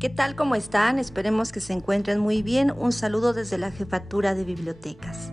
¿Qué tal? ¿Cómo están? Esperemos que se encuentren muy bien. Un saludo desde la Jefatura de Bibliotecas.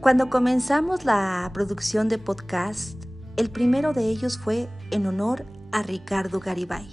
Cuando comenzamos la producción de podcast, el primero de ellos fue en honor a Ricardo Garibay,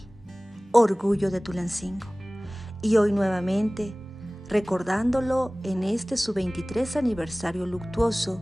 Orgullo de Tulancingo. Y hoy nuevamente, recordándolo en este su 23 aniversario luctuoso,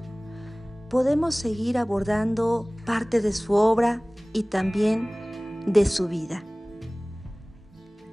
podemos seguir abordando parte de su obra y también de su vida.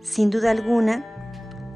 Sin duda alguna,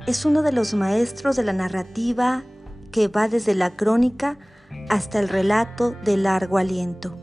es uno de los maestros de la narrativa que va desde la crónica hasta el relato de largo aliento.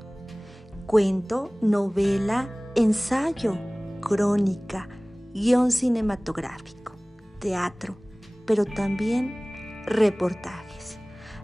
Cuento, novela, ensayo, crónica, guion cinematográfico, teatro, pero también reportajes.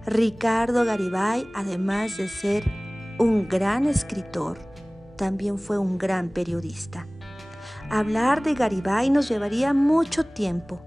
Ricardo Garibay, además de ser un gran escritor, también fue un gran periodista. Hablar de Garibay nos llevaría mucho tiempo,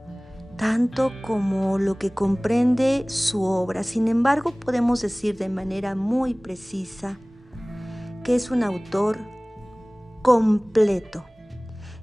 tanto como lo que comprende su obra. Sin embargo, podemos decir de manera muy precisa que es un autor completo,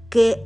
que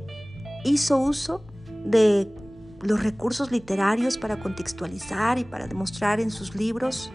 hizo uso de los recursos literarios para contextualizar y para demostrar en sus libros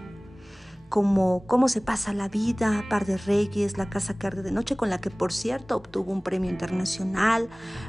como Cómo se pasa la vida, Par de Reyes, La Casa que arde de noche, con la que por cierto obtuvo un premio internacional,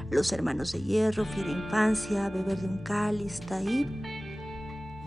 Los Hermanos de Hierro, Fiera Infancia, Beber de un Cáliz, ahí.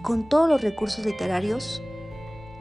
Con todos los recursos literarios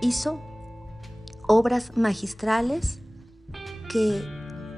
hizo obras magistrales que,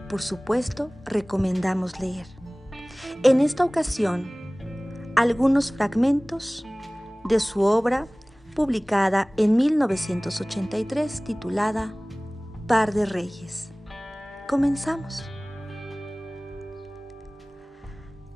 por supuesto, recomendamos leer. En esta ocasión, algunos fragmentos de su obra publicada en 1983 titulada Par de Reyes. Comenzamos.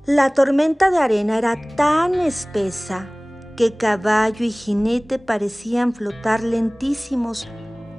La tormenta de arena era tan espesa que caballo y jinete parecían flotar lentísimos,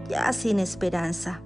ya sin esperanza.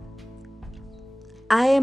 Ae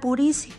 Purisi,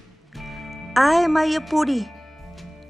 Puri,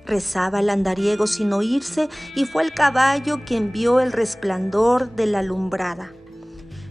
Rezaba el andariego sin oírse y fue el caballo quien vio el resplandor de la alumbrada.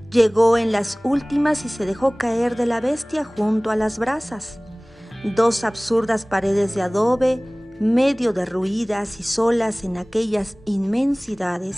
Llegó en las últimas y se dejó caer de la bestia junto a las brasas. Dos absurdas paredes de adobe, medio derruidas y solas en aquellas inmensidades,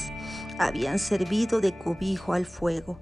habían servido de cobijo al fuego.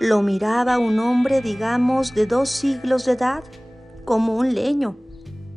Lo miraba un hombre, digamos, de dos siglos de edad, como un leño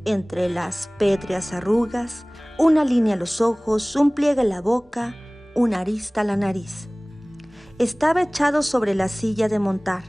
entre las pétreas arrugas, una línea a los ojos, un pliegue a la boca, una arista a la nariz. Estaba echado sobre la silla de montar.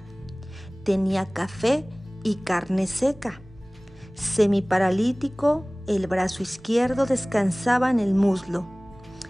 Tenía café y carne seca. Semiparalítico, el brazo izquierdo descansaba en el muslo.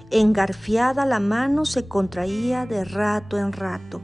Engarfiada la mano se contraía de rato en rato,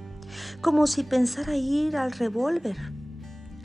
como si pensara ir al revólver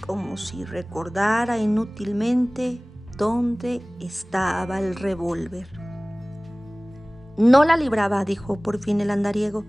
como si recordara inútilmente dónde estaba el revólver. No la libraba, dijo por fin el andariego.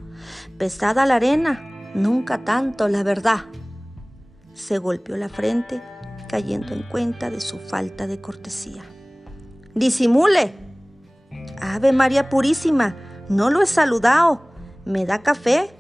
Pesada la arena, nunca tanto, la verdad. Se golpeó la frente, cayendo en cuenta de su falta de cortesía. Disimule. Ave María Purísima, no lo he saludado. ¿Me da café?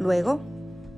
Luego,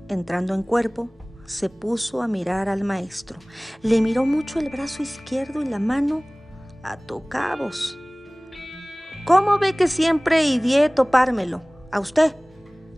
entrando en cuerpo, se puso a mirar al maestro. Le miró mucho el brazo izquierdo y la mano a tocabos. ¿Cómo ve que siempre idié topármelo? A usted.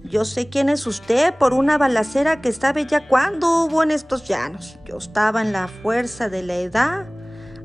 Yo sé quién es usted por una balacera que estaba ya cuando hubo en estos llanos. Yo estaba en la fuerza de la edad,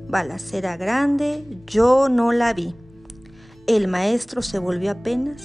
balacera grande, yo no la vi. El maestro se volvió apenas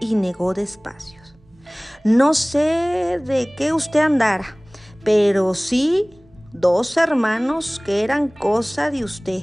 y negó despacio. No sé de qué usted andara pero sí dos hermanos que eran cosa de usted.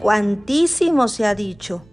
Cuantísimo se ha dicho.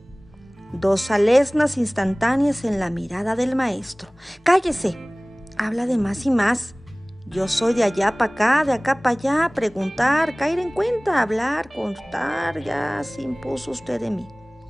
Dos alesnas instantáneas en la mirada del maestro. Cállese. Habla de más y más. Yo soy de allá para acá, de acá para allá, preguntar, caer en cuenta, hablar, contar, ya se impuso usted de mí.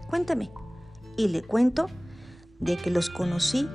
Cuénteme. Y le cuento de que los conocí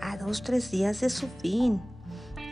a dos, tres días de su fin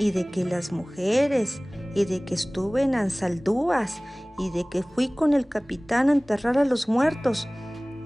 y de que las mujeres y de que estuve en Ansaldúas y de que fui con el capitán a enterrar a los muertos,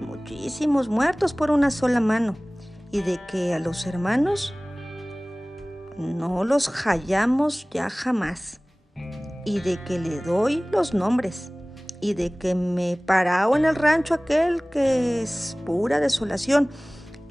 muchísimos muertos por una sola mano, y de que a los hermanos no los hallamos ya jamás, y de que le doy los nombres. y de que me parado en el rancho aquel que es pura desolación.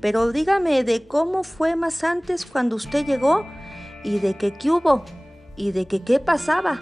Pero dígame de cómo fue más antes cuando usted llegó y de qué hubo y de que qué pasaba.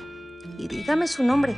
Y dígame su nombre.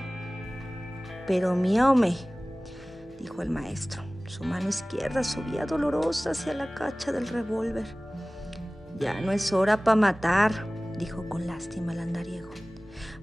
Pero miaume, dijo el maestro. Su mano izquierda subía dolorosa hacia la cacha del revólver. Ya no es hora para matar, dijo con lástima el andariego.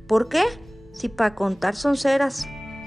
¿Por qué? Si para contar son ceras,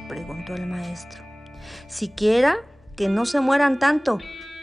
preguntó el maestro. Siquiera que no se mueran tanto,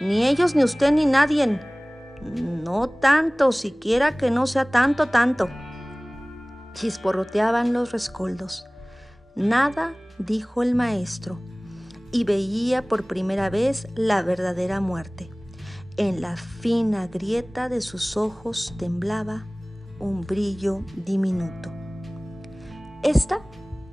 ni ellos, ni usted, ni nadie. No tanto, siquiera que no sea tanto, tanto. Chisporroteaban los rescoldos. Nada, dijo el maestro, y veía por primera vez la verdadera muerte. En la fina grieta de sus ojos temblaba un brillo diminuto. Esta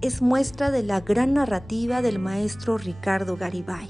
es muestra de la gran narrativa del maestro Ricardo Garibay,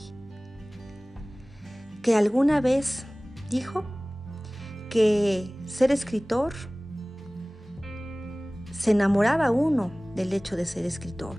que alguna vez dijo que ser escritor se enamoraba uno del hecho de ser escritor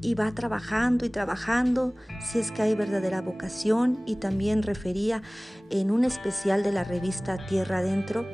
y va trabajando y trabajando si es que hay verdadera vocación y también refería en un especial de la revista Tierra Adentro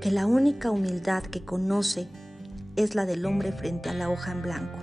que la única humildad que conoce es la del hombre frente a la hoja en blanco.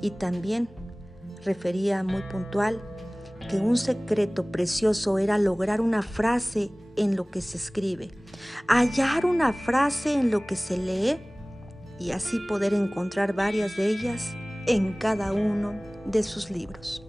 Y también refería muy puntual que un secreto precioso era lograr una frase en lo que se escribe, hallar una frase en lo que se lee y así poder encontrar varias de ellas en cada uno de sus libros.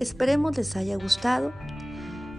Esperemos les haya gustado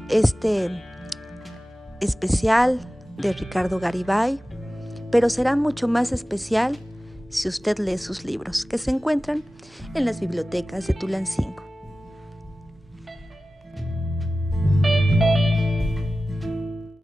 este especial de Ricardo Garibay pero será mucho más especial si usted lee sus libros, que se encuentran en las bibliotecas de Tulancingo.